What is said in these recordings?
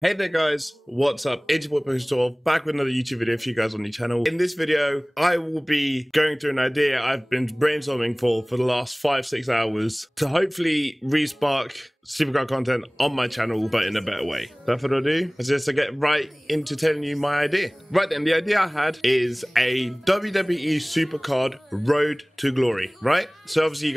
Hey there guys, what's up? It's your boy Post12 back with another YouTube video for you guys on the channel. In this video, I will be going through an idea I've been brainstorming for for the last five, six hours to hopefully respark Supercard content on my channel, but in a better way. Without further ado, let's just to get right into telling you my idea. Right then, the idea I had is a WWE Supercard Road to Glory, right? So obviously you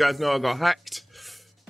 guys know I got hacked.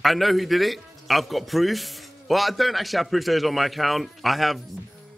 I know who did it. I've got proof. Well, I don't actually have proof those on my account. I have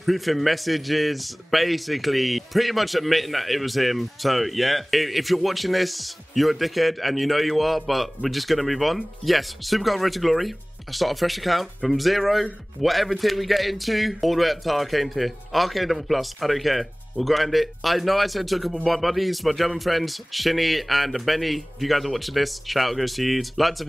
proof in messages, basically pretty much admitting that it was him. So yeah, if you're watching this, you're a dickhead and you know you are, but we're just gonna move on. Yes, Supercard Road to Glory. I start a fresh account from zero, whatever tier we get into, all the way up to Arcane tier. Arcane Double Plus, I don't care. We'll grind it. I know I said to a couple of my buddies, my German friends, Shinny and Benny. If you guys are watching this, shout out goes to you. Lights of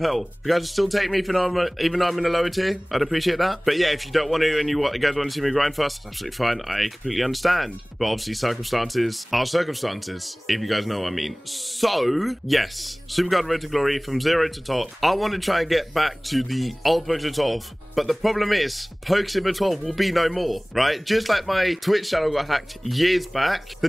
hell. If you guys will still take me even though even though I'm in a lower tier, I'd appreciate that. But yeah, if you don't want to and you, want, you guys want to see me grind first, that's absolutely fine. I completely understand. But obviously circumstances are circumstances, if you guys know what I mean. So yes, Supercard Road to Glory from zero to top. I want to try and get back to the old Pokemon 12 but the problem is, Pokemon 12 will be no more, right? Just like my Twitch channel got hacked years back, the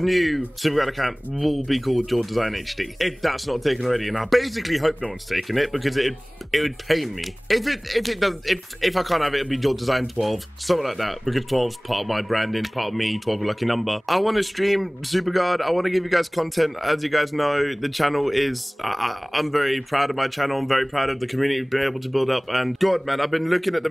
new Supercard account will be called Jordzn HD. If that's not taken already, and I basically hope no one's taken it because it it would pain me. If it if it does if if I can't have it, it'll be Jordzn 12, something like that. Because 12 is part of my branding, part of me, 12 a lucky number. I want to stream Supercard. I want to give you guys content. As you guys know, the channel is I, I, I'm very proud of my channel. I'm very proud of the community we've been able to build up. And God, man, I've been looking at the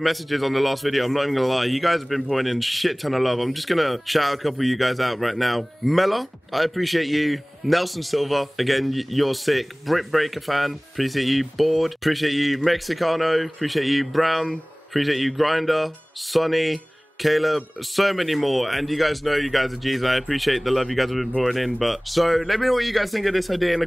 messages on the last video. I'm not even gonna lie. You guys have been pouring in shit ton of love. I'm just gonna shout a couple of you guys out right now. Mella, I appreciate you. Nelson Silva, again, you're sick. Brit Breaker fan, appreciate you. Board, appreciate you. Mexicano, appreciate you. Brown, appreciate you. Grinder, Sonny, Caleb, so many more. And you guys know you guys are G's. and I appreciate the love you guys have been pouring in. But so let me know what you guys think of this idea in the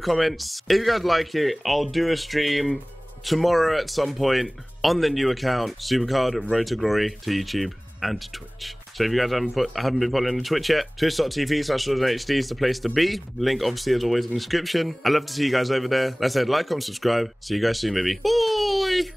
comments. If you guys like it, I'll do a stream tomorrow at some point on the new account, Supercard Road to Glory to YouTube and Twitch. So if you guys haven't, put, haven't been following the Twitch yet, twitch.tv slash HD is the place to be. Link obviously as always in the description. I'd love to see you guys over there. Like I said, like, comment, subscribe. See you guys soon, baby. Bye!